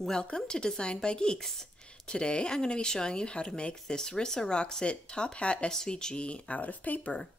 Welcome to Designed by Geeks. Today I'm going to be showing you how to make this Rissa Roxit top hat SVG out of paper.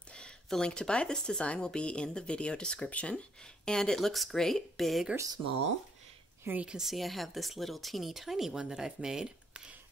The link to buy this design will be in the video description and it looks great, big or small. Here you can see I have this little teeny tiny one that I've made.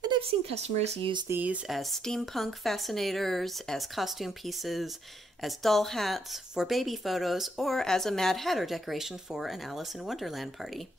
And I've seen customers use these as steampunk fascinators, as costume pieces, as doll hats, for baby photos, or as a Mad Hatter decoration for an Alice in Wonderland party.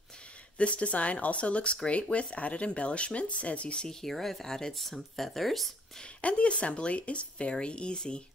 This design also looks great with added embellishments. As you see here, I've added some feathers, and the assembly is very easy.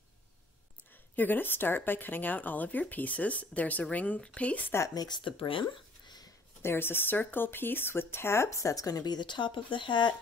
You're going to start by cutting out all of your pieces. There's a ring piece that makes the brim. There's a circle piece with tabs, that's going to be the top of the hat.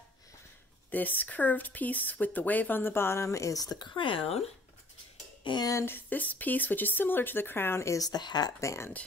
This curved piece with the wave on the bottom is the crown. And this piece, which is similar to the crown, is the hat band.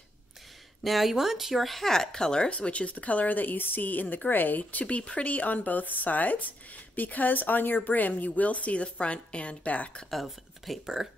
Now you want your hat color, which is the color that you see in the gray, to be pretty on both sides because on your brim you will see the front and back of the paper.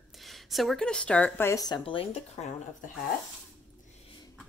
So we're going to start by assembling the crown of the hat.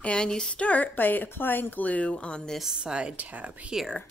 And you start by applying glue on this side tab here.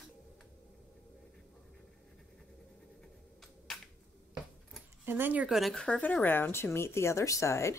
And then you're going to curve it around to meet the other side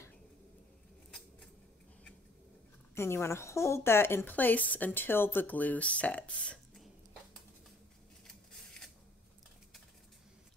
and you want to hold that in place until the glue sets.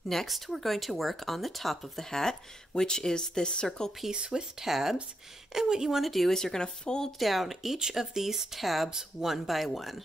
Next, we're going to work on the top of the hat, which is this circle piece with tabs. And what you want to do is you're going to fold down each of these tabs one by one.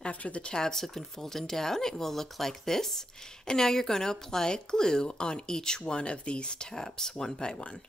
After the tabs have been folded down, it will look like this. And now you're going to apply glue on each one of these tabs one by one.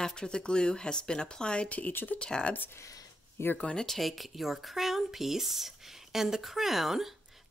After the glue has been applied to each of the tabs, you're going to take your crown piece and the crown,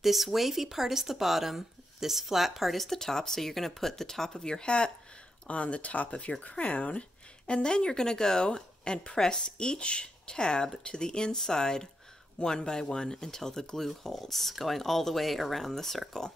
this wavy part is the bottom, this flat part is the top, so you're going to put the top of your hat on the top of your crown, and then you're going to go and press each tab to the inside one by one until the glue holds, going all the way around the circle.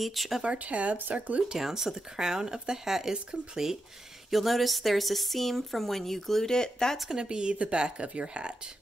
Each of our tabs are glued down so the crown of the hat is complete. You'll notice there's a seam from when you glued it. That's going to be the back of your hat.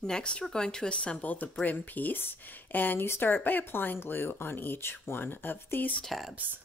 Next, we're going to assemble the brim piece, and you start by applying glue on each one of these tabs.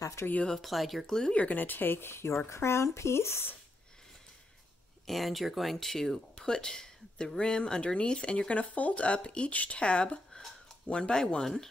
After you have applied your glue, you're going to take your crown piece and you're going to put the rim underneath and you're going to fold up each tab one by one.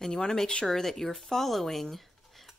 And you want to make sure that you're following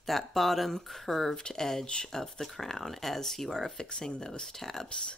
that bottom curved edge of the crown as you are affixing those tabs.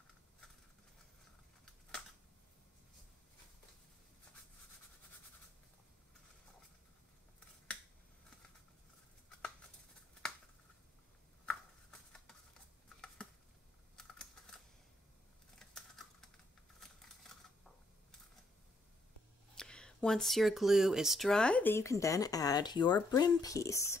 Once your glue is dry, you can then add your brim piece.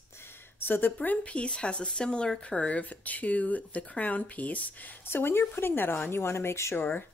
So the brim piece has a similar curve to the crown piece. So when you're putting that on, you want to make sure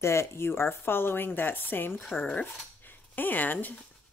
that you are following that same curve. And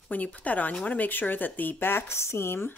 when you put that on, you want to make sure that the back seam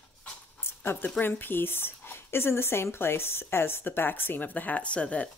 of the brim piece is in the same place as the back seam of the hat so that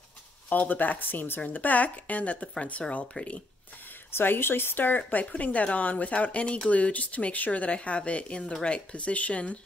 all the back seams are in the back and that the fronts are all pretty. So I usually start by putting that on without any glue just to make sure that I have it in the right position.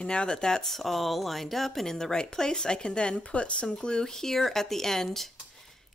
And now that that's all lined up and in the right place, I can then put some glue here at the end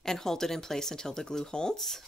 and hold it in place until the glue holds.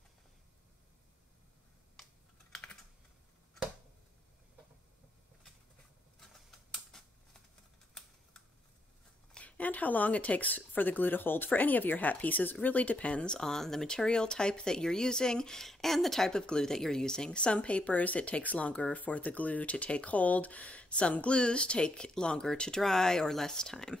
And how long it takes for the glue to hold for any of your hat pieces really depends on the material type that you're using and the type of glue that you're using. Some papers it takes longer for the glue to take hold. Some glues take longer to dry or less time.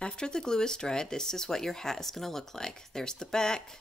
After the glue is dried, this is what your hat is going to look like. There's the back,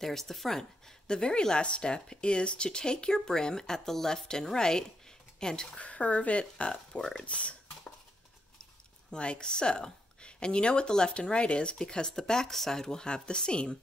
there's the front. The very last step is to take your brim at the left and right and curve it upwards, like so. And you know what the left and right is because the back side will have the seam.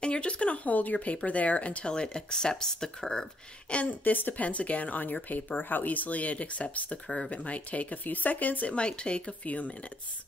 And you're just going to hold your paper there until it accepts the curve. And this depends again on your paper, how easily it accepts the curve. It might take a few seconds, it might take a few minutes.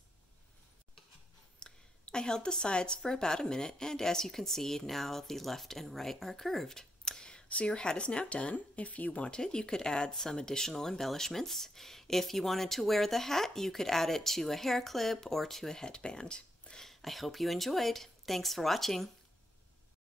I held the sides for about a minute and as you can see now the left and right are curved. So your hat is now done. If you wanted, you could add some additional embellishments. If you wanted to wear the hat, you could add it to a hair clip or to a headband. I hope you enjoyed. Thanks for watching.